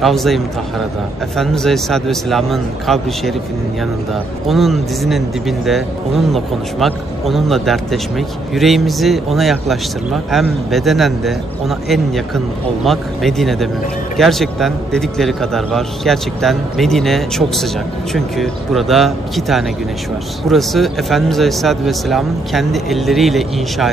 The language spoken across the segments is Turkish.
Ravza-i Mutahhara'da, Efendimiz Aleyhisselatü Vesselam'ın kabri şerifinin yanında, onun dizinin dibinde onunla konuşmak, onunla dertleşmek, yüreğimizi ona yaklaştırmak, hem bedenen de ona en yakın olmak Medine'de mümkün. Gerçekten dedikleri kadar var. Gerçekten Medine çok sıcak. Çünkü burada iki tane güneş var. Burası Efendimiz Aleyhisselatü Vesselam'ın kendi elleriyle inşa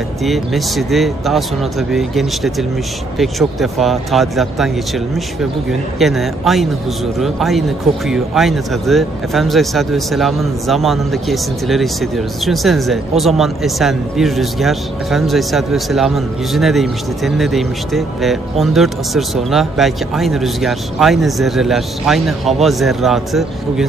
ettiği mescidi daha sonra tabii genişletilmiş, pek çok defa tadilattan geçirilmiş ve bugün gene aynı huzuru, aynı kokuyu, aynı tadı Efendimiz Aleyhisselatü Vesselam'ın zamanındaki esintileri hissediyoruz. Düşünsenize o zaman esen bir rüzgar Efendimiz Aleyhisselatü Vesselam'ın yüzüne değmişti, tenine değmişti ve 14 asır sonra belki aynı rüzgar, aynı zerreler, aynı hava zerratı bugün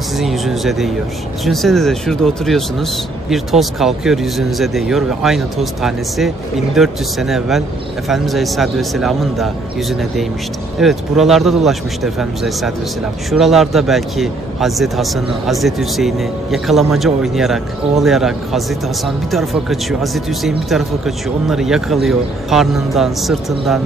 sizin yüzünüze değiyor. Düşünsenize şurada oturuyorsunuz, bir toz kalkıyor yüzünüze değiyor ve aynı toz tanesi 1400 sene evvel Efendimiz Aleyhisselatü Vesselam'ın da yüzüne değmişti. Evet buralarda dolaşmıştı Efendimiz Aleyhisselatü Vesselam. Şuralarda belki Hazreti Hasan'ı, Hazreti Hüseyin'i yakalamaca oynayarak, ovalayarak Hazreti Hasan bir tarafa kaçıyor, Hazreti Hüseyin bir tarafa kaçıyor. Onları yakalıyor. Karnından, sırtından,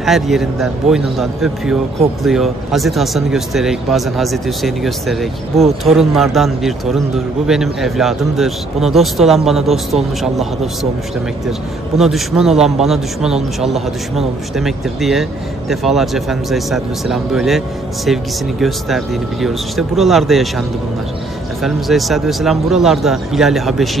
her yerinden, boynundan öpüyor, kokluyor. Hazreti Hasan'ı göstererek, bazen Hazreti Hüseyin'i göstererek bu torunlardan bir torundur. Bu benim evladımdır. Buna dost olan bana dost olmuş, Allah'a dost olmuş demektir. Buna düşman olan bana düşman olmuş, Allah'a düşman olmuş demektir diye defalarca Efendimiz Aleyhisselatü Vesselam böyle sevgisini gösterdiğini biliyoruz. İşte buralarda yaşandı bunlar. Efendimiz Aleyhisselatü Vesselam buralarda Bilal-i Habeşi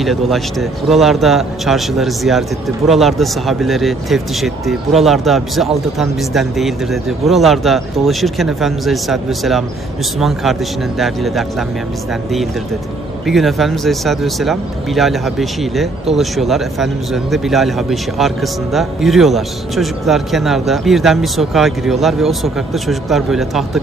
ile dolaştı. Buralarda çarşıları ziyaret etti. Buralarda sahabeleri teftiş etti. Buralarda bizi aldatan bizden değildir dedi. Buralarda dolaşırken Efendimiz Aleyhisselatü Vesselam Müslüman kardeşinin derdiyle dertlenmeyen bizden değildir dedi. Bir gün Efendimiz Aleyhisselatü Vesselam Bilal-i Habeşi ile dolaşıyorlar. Efendimiz önünde Bilal-i Habeşi arkasında yürüyorlar. Çocuklar kenarda birden bir sokağa giriyorlar ve o sokakta çocuklar böyle tahta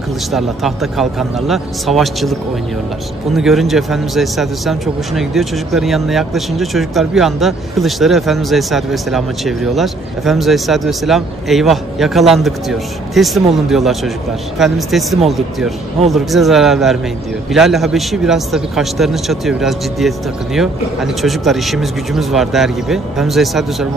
kılıçlarla, tahta kalkanlarla savaşçılık oynuyorlar. Bunu görünce Efendimiz Aleyhisselatü Vesselam çok hoşuna gidiyor. Çocukların yanına yaklaşınca çocuklar bir anda kılıçları Efendimiz Aleyhisselatü Vesselam'a çeviriyorlar. Efendimiz Aleyhisselatü Vesselam eyvah yakalandık diyor. Teslim olun diyorlar çocuklar. Efendimiz teslim olduk diyor. Ne olur bize zarar vermeyin diyor. Bilal-i Habeşi biraz tabii kaşlarını çatıyor, biraz ciddiyeti takınıyor. Hani çocuklar işimiz gücümüz var der gibi. Efendimiz Aleyhisselatü Vesselam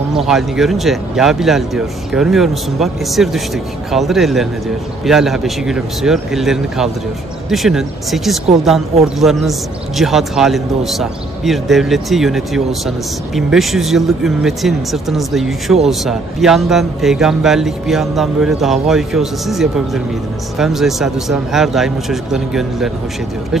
onun o halini görünce ya Bilal diyor. Görmüyor musun bak esir düştük. Kaldır ellerini diyor. Bilal-i Habeşi gülümsüyor, ellerini kaldırıyor. Düşünün 8 koldan ordularınız cihat halinde olsa, bir devleti yönetiyor olsanız, 1500 yıllık ümmetin sırtınızda yükü olsa, bir yandan peygamberlik, bir yandan böyle dava yükü olsa siz yapabilir miydiniz? Efendimiz Aleyhisselatü Vesselam her daim o çocukların gönüllerini hoş ediyor. Ve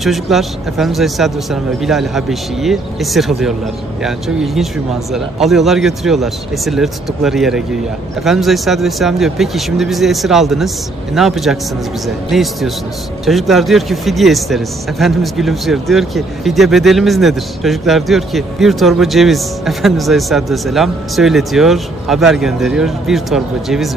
çocuklar Efendimiz Aleyhisselatü Vesselam ve Bilal-i Habeşi'yi esir alıyorlar. Yani çok ilginç bir manzara. Alıyorlar götürüyorlar. Esirleri tuttukları yere güya. Efendimiz Aleyhisselatü Vesselam diyor peki şimdi bizi esir aldınız. E, ne yapacaksınız bize? Ne istiyorsunuz? Çocuklar diyor ki fidye isteriz. Efendimiz gülümsüyor. Diyor ki fidye bedelimiz nedir? Çocuklar diyor ki bir torba ceviz. Efendimiz Aleyhisselatü Vesselam söyletiyor, haber gönderiyor. Bir torba ceviz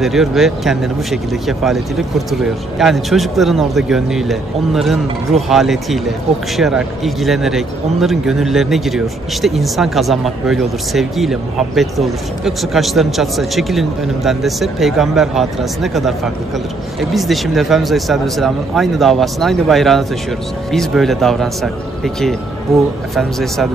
veriyor ve kendini bu şekilde kefaletiyle kurtuluyor. Yani çocukların orada gönlüyle, onların ruh haletiyle okşayarak, ilgilenerek onların gönüllerine giriyor. İşte insan kazanmak böyle olur. Sevgiyle, muhabbetle olur. Yoksa kaşlarını çatsa, çekilin önümden dese peygamber hatırası ne kadar farklı kalır. E biz de şimdi Efendimiz Aleyhisselatü Vesselam'ın aynı davasını, aynı bayrağını taşıyoruz. Biz böyle davransak peki bu Efendimiz Aleyhisselatü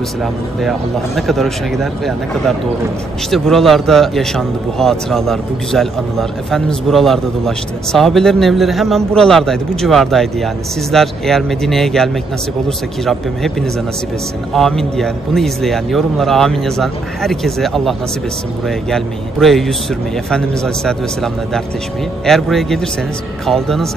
Vesselam'ın veya Allah'ın ne kadar hoşuna gider veya ne kadar doğru olur. İşte buralarda yaşandı bu hatıralar, bu güzel anılar. Efendimiz buralarda dolaştı. Sahabelerin evleri hemen buralardaydı, bu civardaydı yani. Sizler eğer Medine'ye gelmek nasip olursa ki Rabbim hepinize nasip etsin. Amin diyen, bunu izleyen, yorumlara amin yazan herkese Allah nasip etsin buraya gelmeyi, buraya yüz sürmeyi, Efendimiz Aleyhisselatü Vesselam'la dertleşmeyi. Eğer buraya gelirseniz kaldığınız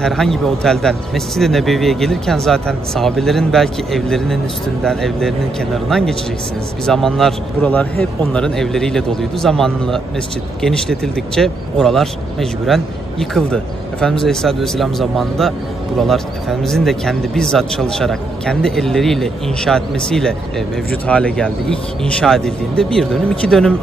herhangi bir otelden Mescid-i Nebevi'ye gelirken zaten sahabelerin belki evlerinin üstünden, evlerinin kenarından geçeceksiniz. Bir zamanlar buralar hep onların evleriyle doluydu. Zamanla mescit genişletildikçe oralar mecburen yıkıldı. Efendimiz Aleyhisselatü Vesselam zamanında buralar Efendimizin de kendi bizzat çalışarak, kendi elleriyle inşa etmesiyle e, mevcut hale geldi. İlk inşa edildiğinde bir dönüm, iki dönüm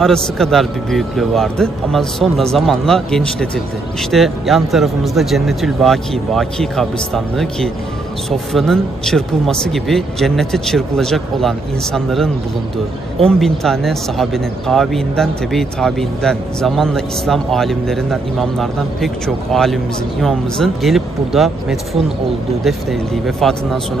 arası kadar bir büyüklüğü vardı. Ama sonra zamanla genişletildi. İşte yan tarafımızda Cennetül Baki, Baki kabristanlığı ki sofranın çırpılması gibi cennete çırpılacak olan insanların bulunduğu 10 bin tane sahabenin tabiinden, tebe tabiinden, zamanla İslam alimlerinden, imamlardan pek çok alimimizin, imamımızın gelip burada metfun olduğu, defnedildiği, vefatından sonra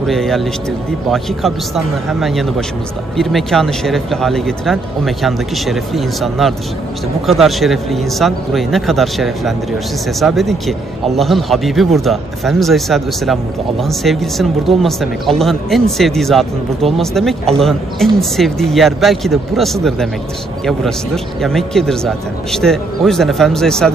buraya yerleştirildiği Baki kabristanlığı hemen yanı başımızda. Bir mekanı şerefli hale getiren o mekandaki şerefli insanlardır. İşte bu kadar şerefli insan burayı ne kadar şereflendiriyor? Siz hesap edin ki Allah'ın Habibi burada. Efendimiz Aleyhisselatü Vesselam burada. Allah'ın sevgilisinin burada olması demek. Allah'ın en sevdiği zatının burada olması demek. Allah'ın en sevdiği yer belki de burasıdır demektir. Ya burasıdır ya Mekke'dir zaten. İşte o yüzden Efendimiz Aleyhisselatü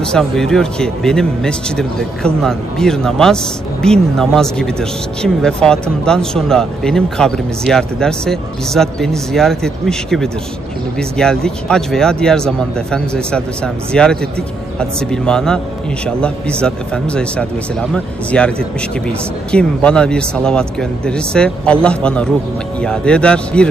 Vesselam buyuruyor ki benim mescidimde kılınan bir namaz bin namaz gibidir. Kim vefatımdan sonra benim kabrimi ziyaret ederse bizzat beni ziyaret etmiş gibidir. Şimdi biz geldik hac veya diğer zamanda Efendimiz Aleyhisselatü Vesselam'ı ziyaret ettik hadisi bilmana inşallah bizzat Efendimiz Aleyhisselatü Vesselam'ı ziyaret etmiş gibiyiz. Kim bana bir salavat gönderirse Allah bana ruhumu iade eder. Bir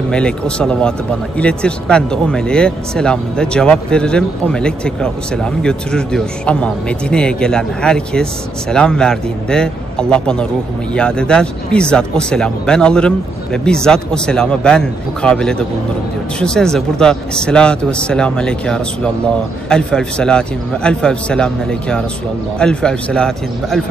melek o salavatı bana iletir. Ben de o meleğe selamında cevap veririm. O melek tekrar o selamı götürür diyor. Ama Medine'ye gelen herkes selam verdiğinde Allah bana ruhumu iade eder. Bizzat o selamı ben alırım ve bizzat o selama ben mukabelede bulunurum diyor. Düşünsenize burada Esselatu ve selamu aleyke ya Resulallah. Elf elf selatin ve elf elf selamun aleyke ya Resulallah. Elf elf selatin ve elf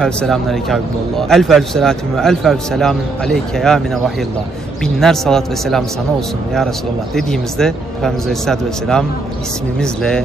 elf selamun aleyke ya Habiballah. Elf elf selatin ve elf elf selamun aleyke ya mine vahyillah. Binler salat ve selam sana olsun ya Resulallah dediğimizde Efendimiz Aleyhisselatü Vesselam ismimizle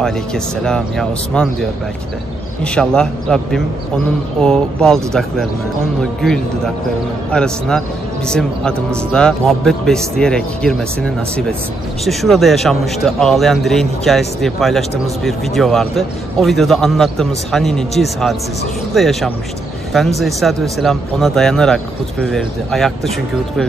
Aleykesselam ya Osman diyor belki de. İnşallah Rabbim onun o bal dudaklarını, onun o gül dudaklarının arasına bizim adımızı da muhabbet besleyerek girmesini nasip etsin. İşte şurada yaşanmıştı ağlayan direğin hikayesi diye paylaştığımız bir video vardı. O videoda anlattığımız Hanini Ciz hadisesi şurada yaşanmıştı. Efendimiz Aleyhisselatü Vesselam ona dayanarak hutbe verdi. Ayakta çünkü hutbe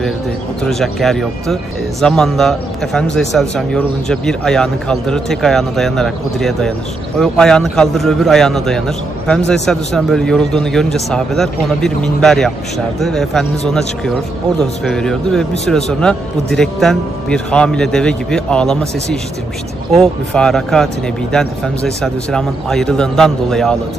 verdi. Oturacak yer yoktu. E, zamanda Efendimiz Aleyhisselatü Vesselam yorulunca bir ayağını kaldırır, tek ayağına dayanarak direğe dayanır. O ayağını kaldırır, öbür ayağına dayanır. Efendimiz Aleyhisselatü Vesselam böyle yorulduğunu görünce sahabeler ona bir minber yapmışlardı ve Efendimiz ona çıkıyor. Orada hutbe veriyordu ve bir süre sonra bu direkten bir hamile deve gibi ağlama sesi işitilmişti. O müfarakat-ı nebiden Efendimiz Aleyhisselatü Vesselam'ın ayrılığından dolayı ağladı.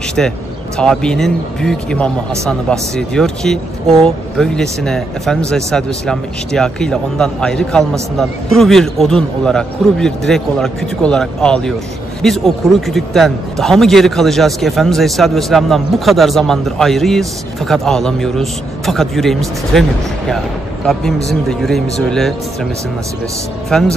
İşte tabiinin büyük imamı Hasan-ı Basri diyor ki o böylesine Efendimiz Aleyhisselatü Vesselam'ın iştiyakıyla ondan ayrı kalmasından kuru bir odun olarak, kuru bir direk olarak, kütük olarak ağlıyor. Biz o kuru kütükten daha mı geri kalacağız ki Efendimiz Aleyhisselatü Vesselam'dan bu kadar zamandır ayrıyız fakat ağlamıyoruz fakat yüreğimiz titremiyor. Ya Rabbim bizim de yüreğimizi öyle titremesini nasip etsin. Efendimiz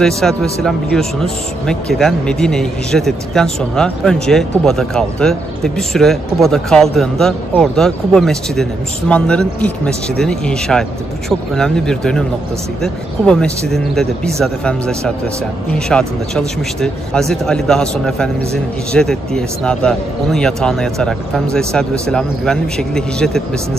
Aleyhisselatü Vesselam biliyorsunuz Mekke'den Medine'ye hicret ettikten sonra önce Kuba'da kaldı ve bir süre Kuba'da kaldığında orada Kuba Mescidini, Müslümanların ilk mescidini inşa etti. Bu çok önemli bir dönüm noktasıydı. Kuba Mescidinde de bizzat Efendimiz Aleyhisselatü Vesselam inşaatında çalışmıştı. Hazreti Ali daha sonra Efendimizin hicret ettiği esnada onun yatağına yatarak Efendimiz Aleyhisselatü Vesselam'ın güvenli bir şekilde hicret etmesini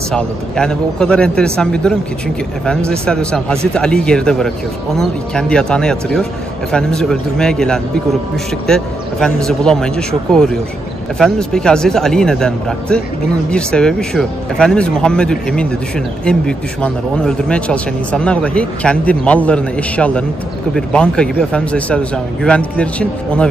sağladı. Yani bu o kadar enteresan bir durum ki çünkü Efendimiz Aleyhisselatü Vesselam Hazreti Ali'yi geride bırakıyor. Onu kendi yatağına yatırıyor. Efendimiz'i öldürmeye gelen bir grup müşrik de Efendimiz'i bulamayınca şoka uğruyor. Efendimiz peki Hazreti Ali'yi neden bıraktı? Bunun bir sebebi şu. Efendimiz Muhammedül Emin de düşünün en büyük düşmanları onu öldürmeye çalışan insanlar dahi kendi mallarını, eşyalarını tıpkı bir banka gibi Efendimiz Aleyhisselatü Vesselam'a güvendikleri için ona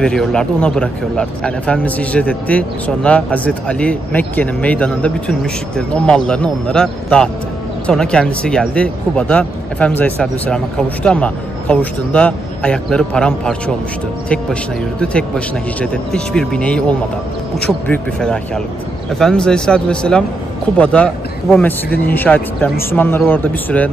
veriyorlardı, ona bırakıyorlardı. Yani Efendimiz hicret etti. Sonra Hazreti Ali Mekke'nin meydanında bütün müşriklerin o mallarını onlara dağıttı. Sonra kendisi geldi Kuba'da Efendimiz Aleyhisselatü Vesselam'a kavuştu ama kavuştuğunda ayakları paramparça olmuştu. Tek başına yürüdü, tek başına hicret etti. Hiçbir bineği olmadan. Bu çok büyük bir fedakarlıktı. Efendimiz Aleyhisselatü Vesselam Kuba'da Kuba Mescidini inşa ettikten, Müslümanları orada bir süre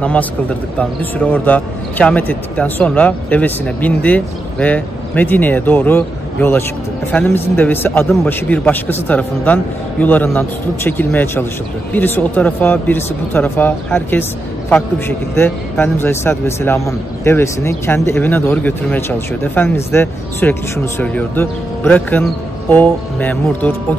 namaz kıldırdıktan, bir süre orada ikamet ettikten sonra devesine bindi ve Medine'ye doğru yola çıktı. Efendimizin devesi adım başı bir başkası tarafından yularından tutulup çekilmeye çalışıldı. Birisi o tarafa, birisi bu tarafa, herkes farklı bir şekilde Efendimiz Aleyhisselatü Vesselam'ın devesini kendi evine doğru götürmeye çalışıyordu. Efendimiz de sürekli şunu söylüyordu. Bırakın o memurdur, o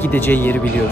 gideceği yeri biliyor.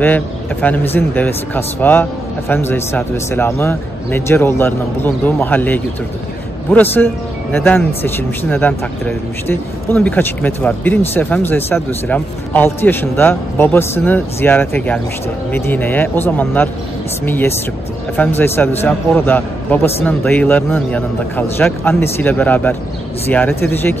Ve Efendimizin devesi Kasva, Efendimiz Aleyhisselatü Vesselam'ı Neccaroğullarının bulunduğu mahalleye götürdü. Burası neden seçilmişti, neden takdir edilmişti? Bunun birkaç hikmeti var. Birincisi Efendimiz Aleyhisselatü Vesselam 6 yaşında babasını ziyarete gelmişti Medine'ye. O zamanlar ismi Yesrib'ti. Efendimiz Aleyhisselatü Vesselam orada babasının dayılarının yanında kalacak. Annesiyle beraber ziyaret edecek.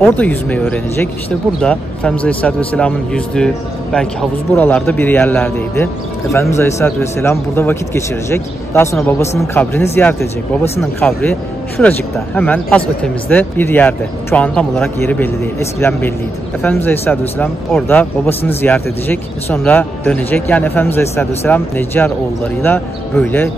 Orada yüzmeyi öğrenecek. İşte burada Efendimiz Aleyhisselatü Vesselam'ın yüzdüğü belki havuz buralarda bir yerlerdeydi. Efendimiz Aleyhisselatü Vesselam burada vakit geçirecek. Daha sonra babasının kabrini ziyaret edecek. Babasının kabri şuracıkta hemen az ötemizde bir yerde. Şu an tam olarak yeri belli değil. Eskiden belliydi. Efendimiz Aleyhisselatü Vesselam orada babasını ziyaret edecek sonra dönecek. Yani Efendimiz Aleyhisselatü Vesselam Neccar oğullarıyla böyle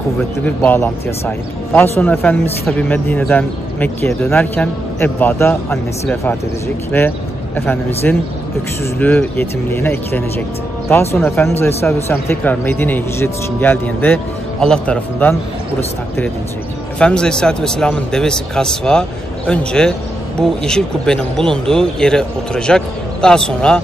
kuvvetli bir bağlantıya sahip. Daha sonra Efendimiz tabi Medine'den Mekke'ye dönerken Ebba'da annesi vefat edecek ve Efendimizin öksüzlüğü yetimliğine eklenecekti. Daha sonra Efendimiz Aleyhisselatü Vesselam tekrar Medine'ye hicret için geldiğinde Allah tarafından burası takdir edilecek. Efendimiz Aleyhisselatü Vesselam'ın devesi Kasva önce bu yeşil kubbenin bulunduğu yere oturacak. Daha sonra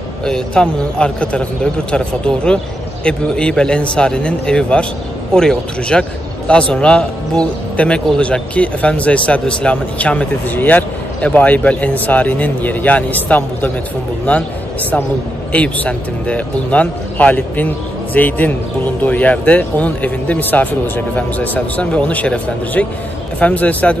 e, tam bunun arka tarafında öbür tarafa doğru Ebu Eyyub el Ensari'nin evi var. Oraya oturacak. Daha sonra bu demek olacak ki Efendimiz Aleyhisselatü Vesselam'ın ikamet edeceği yer Ebu Ayyub Ensari'nin yeri yani İstanbul'da metfun bulunan İstanbul Eyüp semtinde bulunan Halid bin Zeyd'in bulunduğu yerde onun evinde misafir olacak Efendimiz Aleyhisselatü Vesselam ve onu şereflendirecek. Efendimiz Aleyhisselatü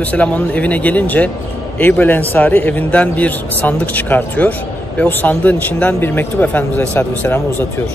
Vesselam onun evine gelince Eyüp el Ensari evinden bir sandık çıkartıyor ve o sandığın içinden bir mektup Efendimiz Aleyhisselatü Vesselam'a uzatıyor.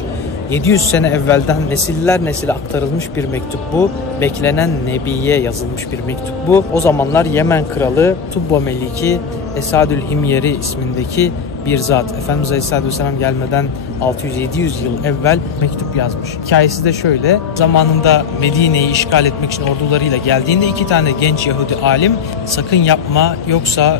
700 sene evvelden nesiller nesile aktarılmış bir mektup bu. Beklenen Nebi'ye yazılmış bir mektup bu. O zamanlar Yemen kralı Tubba Meliki Esadül Himyeri ismindeki bir zat. Efendimiz Aleyhisselatü Vesselam gelmeden 600-700 yıl evvel mektup yazmış. Hikayesi de şöyle. Zamanında Medine'yi işgal etmek için ordularıyla geldiğinde iki tane genç Yahudi alim sakın yapma yoksa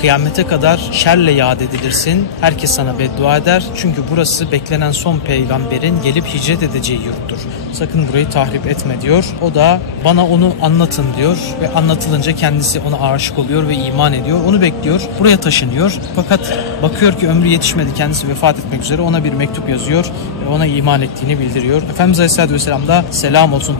kıyamete kadar şerle yad edilirsin. Herkes sana beddua eder. Çünkü burası beklenen son peygamberin gelip hicret edeceği yurttur. Sakın burayı tahrip etme diyor. O da bana onu anlatın diyor ve anlatılınca kendisi ona aşık oluyor ve iman ediyor. Onu bekliyor. Buraya taşınıyor. Fakat bakıyor ki ömrü yetişmedi. Kendisi vefat etmek üzere. Ona bir mektup yazıyor ve ona iman ettiğini bildiriyor. Efendimiz Aleyhisselatü Vesselam da selam olsun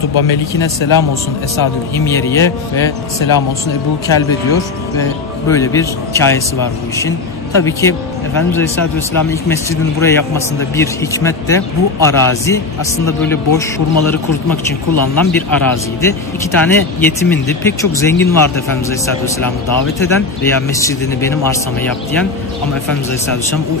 Tubba Melikine, selam olsun Esadül Himyeri'ye ve selam olsun Ebu Kelbe diyor ve böyle bir hikayesi var bu işin. Tabii ki Efendimiz Aleyhisselatü Vesselam'ın ilk mescidini buraya yapmasında bir hikmet de bu arazi aslında böyle boş hurmaları kurutmak için kullanılan bir araziydi. İki tane yetimindi. Pek çok zengin vardı Efendimiz Aleyhisselatü Vesselam'ı davet eden veya mescidini benim arsama yap diyen ama Efendimiz Aleyhisselatü Vesselam o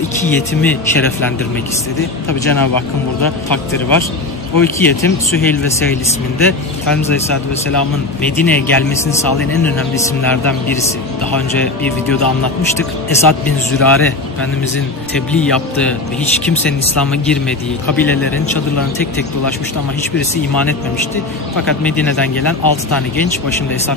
iki yetimi şereflendirmek istedi. Tabii Cenab-ı Hakk'ın burada takdiri var. O iki yetim Süheyl ve Sehil isminde Efendimiz Aleyhisselatü Vesselam'ın Medine'ye gelmesini sağlayan en önemli isimlerden birisi. Daha önce bir videoda anlatmıştık. Esad bin Zürare Efendimizin tebliğ yaptığı ve hiç kimsenin İslam'a girmediği kabilelerin çadırlarını tek tek dolaşmıştı ama hiçbirisi iman etmemişti. Fakat Medine'den gelen 6 tane genç başında Esad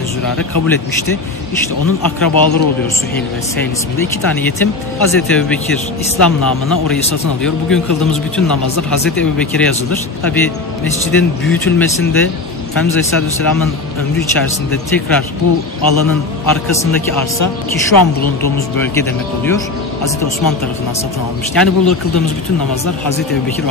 bin Zürare kabul etmişti. İşte onun akrabaları oluyor Süheyl ve Sehil isminde. İki tane yetim Hazreti Ebubekir İslam namına orayı satın alıyor. Bugün kıldığımız bütün namazlar Hazreti Ebubekir'e yazılır. Tabi mescidin büyütülmesinde Efendimiz Aleyhisselatü Vesselam'ın ömrü içerisinde tekrar bu alanın arkasındaki arsa ki şu an bulunduğumuz bölge demek oluyor. Hazreti Osman tarafından satın almıştı. Yani burada kıldığımız bütün namazlar Hazreti Ebubekir ve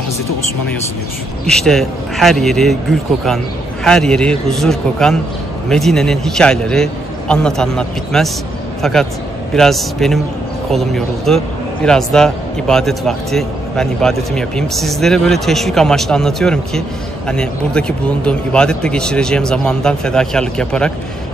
Hazreti Osman'a yazılıyor. İşte her yeri gül kokan, her yeri huzur kokan Medine'nin hikayeleri anlat anlat bitmez. Fakat biraz benim kolum yoruldu. Biraz da ibadet vakti. Ben ibadetimi yapayım. Sizlere böyle teşvik amaçlı anlatıyorum ki hani buradaki bulunduğum ibadetle geçireceğim zamandan fedakarlık yaparak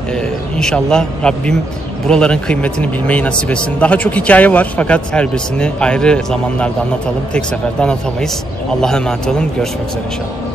e, inşallah Rabbim buraların kıymetini bilmeyi nasip etsin. Daha çok hikaye var fakat her birisini ayrı zamanlarda anlatalım. Tek seferde anlatamayız. Allah'a emanet olun. Görüşmek üzere inşallah.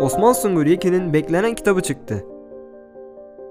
Osman Sungur Yekin'in beklenen kitabı çıktı.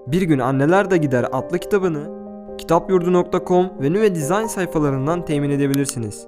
Bir gün Anneler de Gider adlı kitabını kitapyurdu.com ve Nüve Design sayfalarından temin edebilirsiniz.